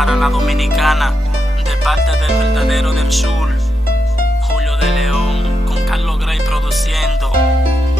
para la dominicana, de parte del verdadero del sur, Julio de León, con Carlos Gray produciendo.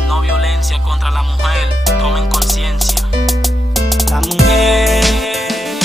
No violencia contra la mujer, tomen conciencia. La mujer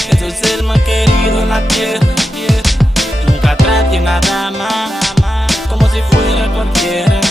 es el ser más querido en la tierra. Nunca trate a dama como si fuera cualquiera.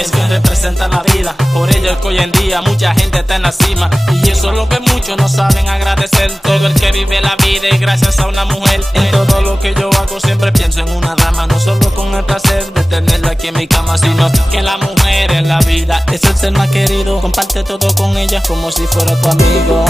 Es quien representa la vida. Por ella es que hoy en día mucha gente está en la cima. Y eso es lo que muchos no saben agradecer. Todo el que vive la vida es gracias a una mujer. En todo lo que yo hago siempre pienso en una dama. No solo con el placer de tenerla aquí en mi cama, sino que la mujer en la vida es el ser más querido. Comparte todo con ella como si fuera tu amigo.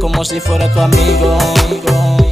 Como si fuera tu amigo.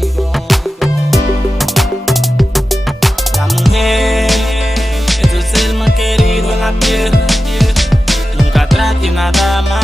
Dama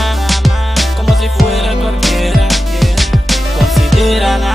como si fuera cualquiera. Considérala,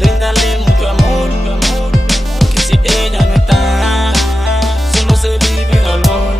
bríndale mucho amor. Que si ella no está, solo se vive dolor.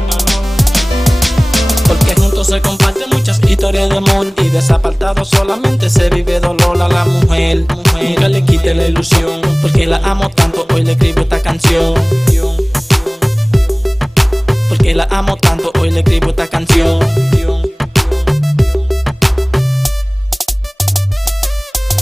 Porque juntos se comparten muchas historias de amor y desapartado solamente se vive dolor a la mujer. Nunca le quite la ilusión, porque la amo tanto, hoy le escribo esta canción. Porque la amo tanto, hoy le escribo esta canción.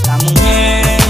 La mujer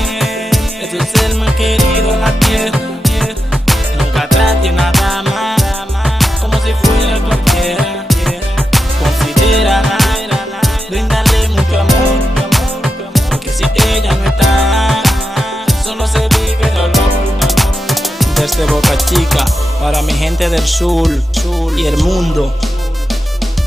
Desde Boca Chica, para mi gente del sur, sur y el mundo.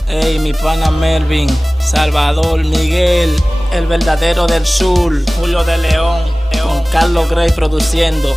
Ey, mi pana Melvin, Salvador, Miguel, el verdadero del sur, Julio de León, con Carlos Gray produciendo.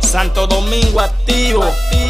Santo Domingo activo, activo.